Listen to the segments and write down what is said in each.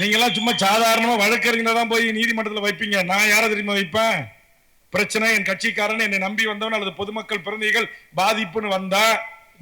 நீங்கெல்லாம் சும்மா சாதாரணமா வழக்கறிஞர் தான் போய் நீதிமன்றத்தில் வைப்பீங்க. நான் யாரை தெரியுமா வைப்பேன்? பிரச்சனை என் கட்சிக்காரன் என்னை நம்பி வந்தவன் அல்லது பொதுமக்கள் பிரதிநிதிகள் பாதிப்புன்னு வந்தா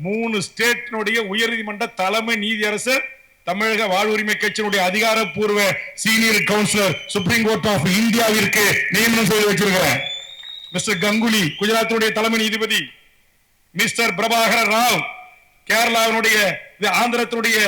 மூணு ஸ்டேட்டினுடைய உயர்நீதிமன்ற தலைமை நீதியரசர் தமிழக வாழ்வுரிமை கட்சியினுடைய அதிகாரப்பூர்வ senior councillor supreme court of இந்தியாவிற்கு நியமனம் செய்து வச்சிருக்கிறேன் மிஸ்டர் கங்குலி குஜராத்தினுடைய தலைமை நீதிபதி மிஸ்டர் பிரபாகர ராவ் கேரளாவினுடைய இது ஆந்திரத்தினுடைய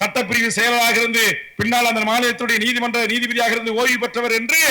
சட்டப்பிரிவு செயலராக இருந்து பின்னால் அந்த மாநிலத்துடைய நீதிமன்ற நீதிபதியாக இருந்து ஓய்வு பெற்றவர் என்று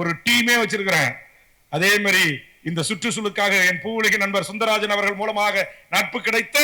ஒரு டீமே வச்சிருக்கிறேன் அதே மாதிரி இந்த சுற்றுச்சூழலுக்காக என் பூவுலக நண்பர் சுந்தரராஜன் அவர்கள் மூலமாக நட்பு கிடைத்த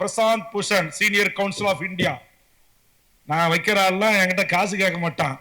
Prashant Bhushan senior council of India. நான் வைக்கிற ஆள்லாம் என்கிட்ட காசு கேட்க மாட்டான்.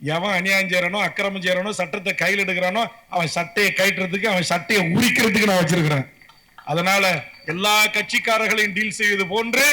எவன் அநியாயம் செய்யறானோ அக்கிரமம் செய்யறானோ சட்டத்தை கையில் எடுக்கிறானோ அவன் சட்டையை கட்டுறதுக்கு அவன் சட்டையை உரிக்கிறதுக்கு நான் வச்சிருக்கிறேன். அதனால எல்லா கட்சிக்காரர்களையும் டீல் செய்வது போன்று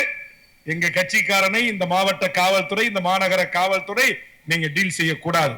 எங்க கட்சிக்காரனை இந்த மாவட்ட காவல்துறை இந்த மாநகர காவல்துறை நீங்க டீல் செய்யக்கூடாது.